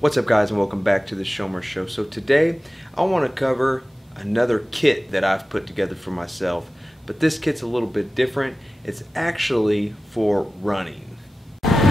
What's up guys and welcome back to the Shomer Show. So today I want to cover another kit that I've put together for myself. But this kit's a little bit different. It's actually for running. AR-15,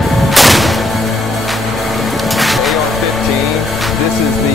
this is the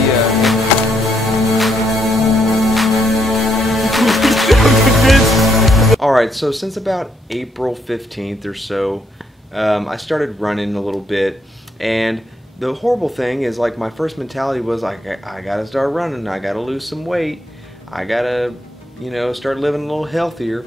uh... Alright, so since about April 15th or so, um, I started running a little bit and the horrible thing is like my first mentality was like I, gotta start running. I gotta lose some weight. I gotta you know start living a little healthier.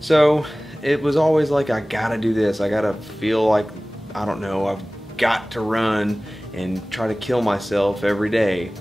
So it was always like I gotta do this. I gotta feel like I don't know I've got to run and try to kill myself every day.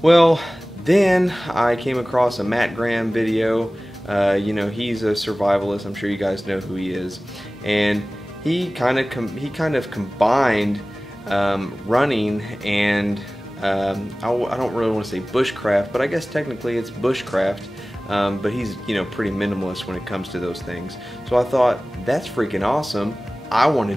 Well then I came across a Matt Graham video. Uh, you know he's a survivalist. I'm sure you guys know who he is. And he kind of he kind of combined um, running and um, I, I, don't really want to say bushcraft, but I guess technically it's bushcraft. Um, but he's you know pretty minimalist when it comes to those things. So I thought that's freaking awesome. I want to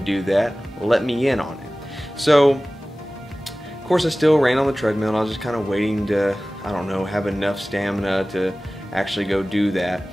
do that. Let me in on it. So of course I still ran on the treadmill and I was just kind of waiting to I don't know have enough stamina to actually go do that.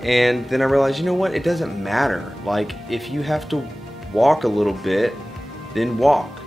And then I realized you know what it doesn't matter. Like if you have to walk a little bit, then walk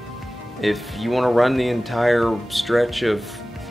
if you want to run the entire stretch of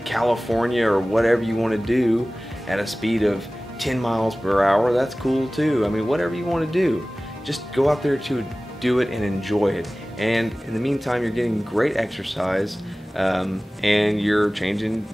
California or whatever you want to do at a speed of 10 miles per hour, that's cool too. I mean, whatever you want to do, just go out there to do it and enjoy it. And in the meantime, you're getting great exercise um, and you're changing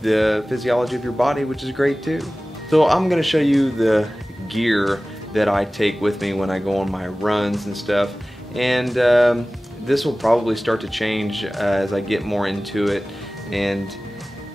the physiology of your body, which is great too. So I'm going to show you the gear that I take with me when I go on my runs and stuff. And um, this will probably start to change uh, as I get more into it and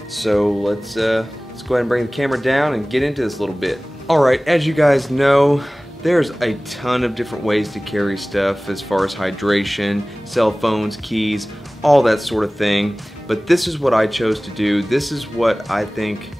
so let's uh, let's go ahead and bring the camera down and get into this little bit. Alright, as you guys know, there's a ton of different ways to carry stuff as far as hydration, cell phones, keys, all that sort of thing. But this is what I chose to do. This is what I think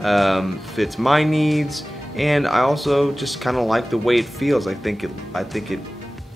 um, fits my needs, and I also just kind of like the way it feels. I think it, I think it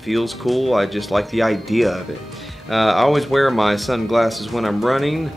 feels cool. I just like the idea of it. Uh, I always wear my sunglasses when I'm running.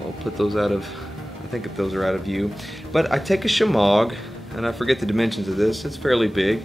I'll put those out of, I think if those are out of view. But I take a Shemagh, and I forget the dimensions of this, it's fairly big,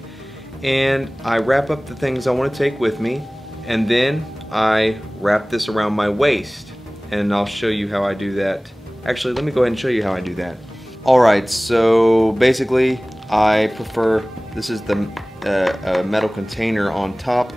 and I wrap up the things I want to take with me, and then I wrap this around my waist, and I'll show you how I do that. Actually, let me go ahead and show you how I do that. Alright, so basically I prefer, this is the a metal container on top.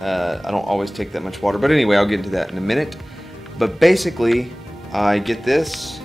Uh, I don't always take that much water, but anyway, I'll get into that in a minute. But basically, I get this.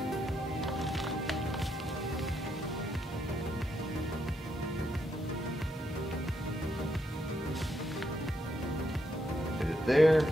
Get it there.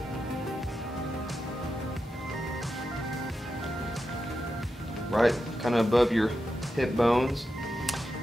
Right, kind of above your hip bones.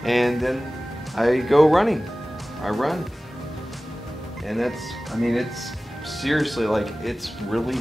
And then I go running. I run. And that's, I mean, it's seriously like, it's really,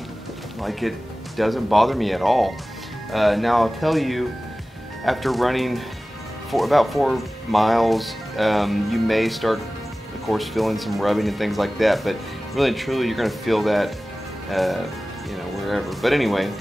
like it doesn't bother me at all. Uh, now I'll tell you, after running for about four miles, um, you may start, of course, feeling some rubbing and things like that, but really truly you're gonna feel that, uh, you know, wherever. But anyway,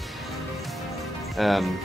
um,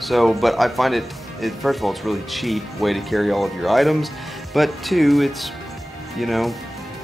so, but I find it, it, first of all, it's really cheap way to carry all of your items. But two, it's, you know,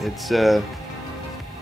it's, uh,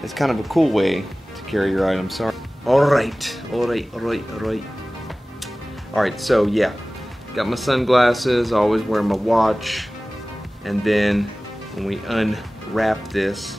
it's kind of a cool way to carry your items. Sorry. All right, all right, all right, all right. All right, so yeah, got my sunglasses, always wear my watch, and then when we unwrap this,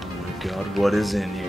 oh my God, what is in here?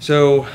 So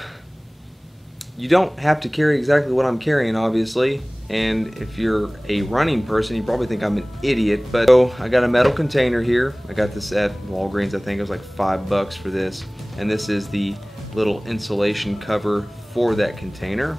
you don't have to carry exactly what I'm carrying, obviously. And if you're a running person, you probably think I'm an idiot. But so I got a metal container here. I got this at Walgreens. I think it was like five bucks for this. And this is the little insulation cover for that container.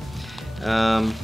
Um,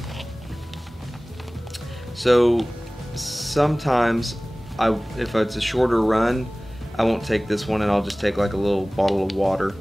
so sometimes, I, if it's a shorter run, I won't take this one and I'll just take like a little bottle of water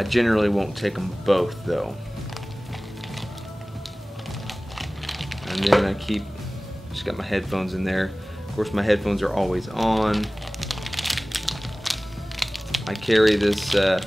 I generally won't take them both though. And then I keep Just got my headphones in there. Of course, my headphones are always on. I carry this uh,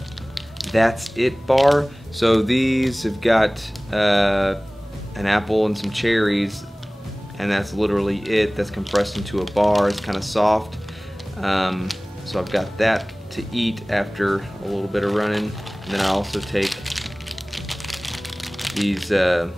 That's It bar. So these have got uh, an apple and some cherries and that's literally it. That's compressed into a bar. It's kind of soft. Um, so I've got that to eat after a little bit of running. And then I also take these uh,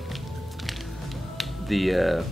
the uh,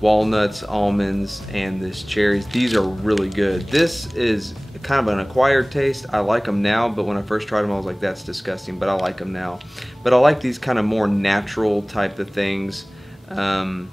walnuts, almonds, and this cherries. These are really good. This is kind of an acquired taste. I like them now, but when I first tried them, I was like, that's disgusting, but I like them now. But I like these kind of more natural type of things um,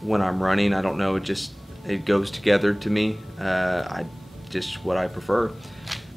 when I'm running. I don't know, it just, it goes together to me. Uh, I just what I prefer.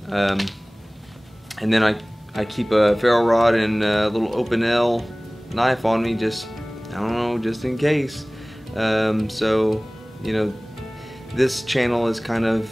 Um, and then I, I keep a ferro rod and a little Opinel knife on me just, I don't know, just in case. Um, so, you know, this channel is kind of,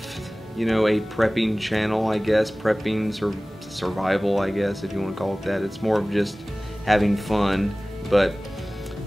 you know, a prepping channel, I guess, prepping sur survival, I guess, if you want to call it that. It's more of just having fun, but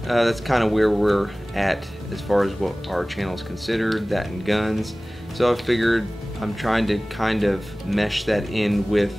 uh, that's kind of where we're at as far as what our channel is considered, that and guns. So I figured I'm trying to kind of mesh that in with,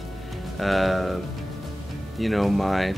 uh, you know, my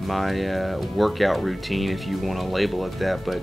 my uh, workout routine, if you want to label it that. But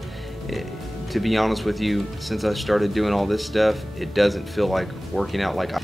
it, to be honest with you, since I started doing all this stuff, it doesn't feel like working out. Like I,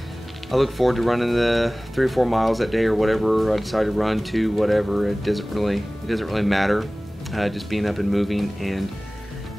I look forward to running the three or four miles that day or whatever I decide to run to, whatever. It doesn't really it doesn't really matter. Uh, just being up and moving and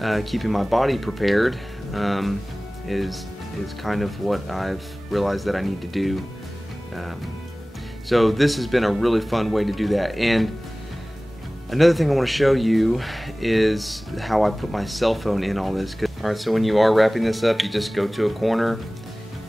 uh, keeping my body prepared um, is is kind of what I've realized that I need to do. Um, so this has been a really fun way to do that. And Another thing I want to show you is how I put my cell phone in all this. All right, so when you are wrapping this up, you just go to a corner,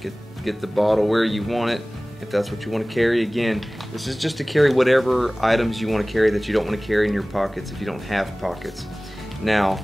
get, get the bottle where you want it, if that's what you want to carry. Again, this is just to carry whatever items you want to carry that you don't want to carry in your pockets if you don't have pockets. Now,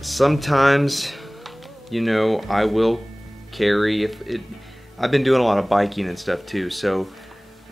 sometimes, you know, I will carry, if it, I've been doing a lot of biking and stuff too, so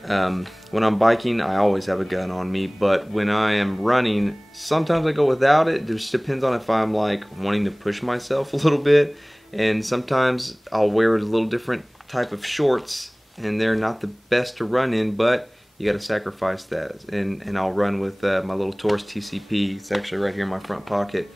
um, when I'm biking, I always have a gun on me, but when I am running, sometimes I go without it. It just depends on if I'm like wanting to push myself a little bit, and sometimes I'll wear a little different type of shorts, and they're not the best to run in, but you got to sacrifice that. And and I'll run with uh, my little Taurus TCP. It's actually right here in my front pocket.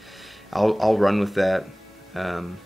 I'll I'll run with that. Um,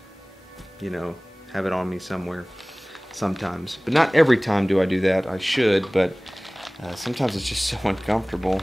you know, have it on me somewhere sometimes. But not every time do I do that. I should, but uh, sometimes it's just so uncomfortable.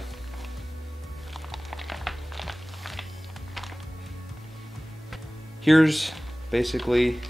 Here's basically,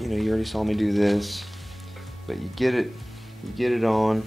you know, you already saw me do this, but you get it, you get it on.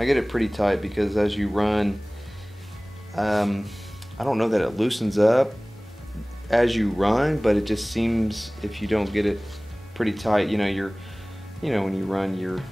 I get it pretty tight because as you run, um, I don't know that it loosens up as you run, but it just seems if you don't get it pretty tight, you know, you're, you know, when you run, your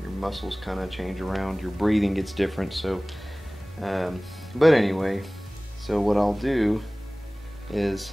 your muscles kind of change around, your breathing gets different. So, um, but anyway, so what I'll do is,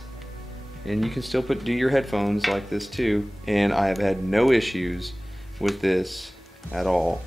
and you can still put do your headphones like this too, and I have had no issues with this at all.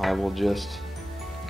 I will just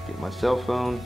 get my cell phone,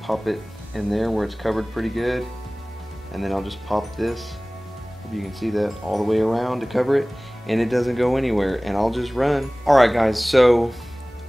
pop it in there where it's covered pretty good, and then I'll just pop this, if you can see that, all the way around to cover it, and it doesn't go anywhere, and I'll just run. Alright guys, so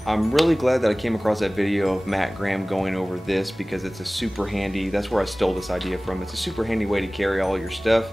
I'm really glad that I came across that video of Matt Graham going over this because it's a super handy, that's where I stole this idea from, it's a super handy way to carry all your stuff.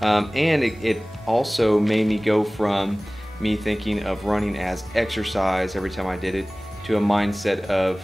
Um, and it, it also made me go from me thinking of running as exercise every time I did it to a mindset of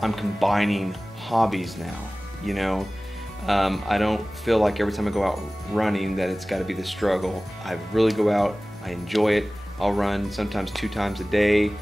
I'm combining hobbies now. You know, um, I don't feel like every time I go out running that it's got to be the struggle. I really go out, I enjoy it. I'll run sometimes two times a day.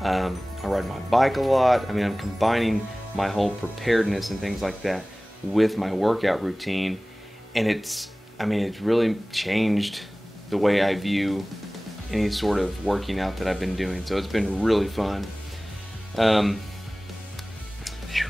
Um, I ride my bike a lot. I mean, I'm combining my whole preparedness and things like that with my workout routine. And it's, I mean, it's really changed the way I view any sort of working out that I've been doing. So it's been really fun. Um,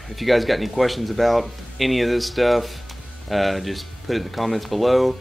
if you guys got any questions about any of this stuff, uh, just put it in the comments below.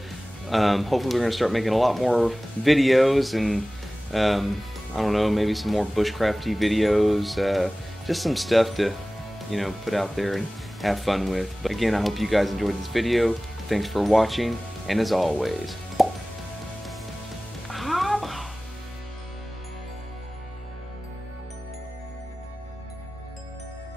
Um, hopefully we're going to start making a lot more videos and um, I don't know, maybe some more bushcrafty videos, uh, just some stuff to, you know, put out there and have fun with. But again, I hope you guys enjoyed this video. Thanks for watching, and as always,